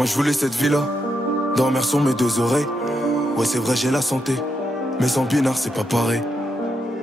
Moi je voulais cette vie-là, dormir sur mes deux oreilles. Ouais, c'est vrai, j'ai la santé, mais sans binard, c'est pas pareil.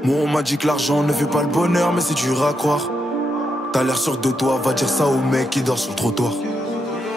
Moi, on m'a dit que l'argent ne fait pas le bonheur, mais c'est dur à croire. T'as l'air sûr de toi, va dire ça au mec qui dort sur le trottoir.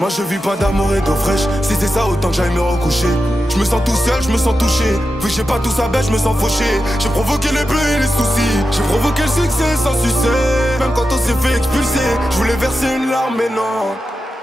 Moi je vis pas d'amour et d'eau fraîche. Si c'est ça autant que j'aille me recoucher. Je me sens tout seul, je me sens touché. Vu que j'ai pas tout ça bête, je me sens fauché. J'ai provoqué les bleus et les soucis. J'ai provoqué le succès sans succès. Même quand on s'est fait expulser Je voulais verser une larme mais non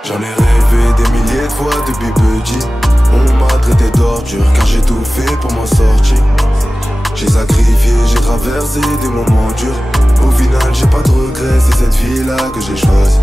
J'en ai rêvé des milliers de fois depuis petit. On m'a traité d'ordure car j'ai tout fait pour m'en sortir. J'ai sacrifié, j'ai traversé des moments durs. Au final j'ai pas de regrets, c'est cette vie là que j'ai choisi.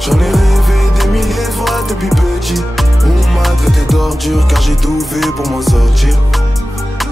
J'en ai rêvé des milliers de fois depuis petit. On m'a traité d'ordure car j'ai tout fait pour m'en sortir.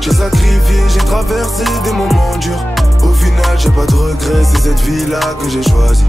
J'ai sacrifié, j'ai traversé des moments durs. Au final j'ai pas de regrets, c'est cette vie là que j'ai choisi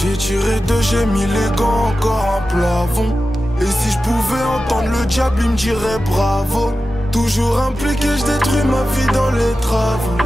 J'ai tiré deux, j'ai mis les gants encore un plafond. Et si je pouvais entendre le diable il me dirait bravo. Toujours impliqué, je détruis ma vie dans les travaux.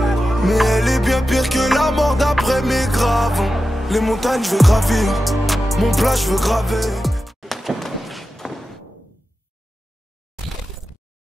Mais elle est bien pire que la mort d'après mes gravons. Les montagnes je veux gravir. Mon plat je veux graver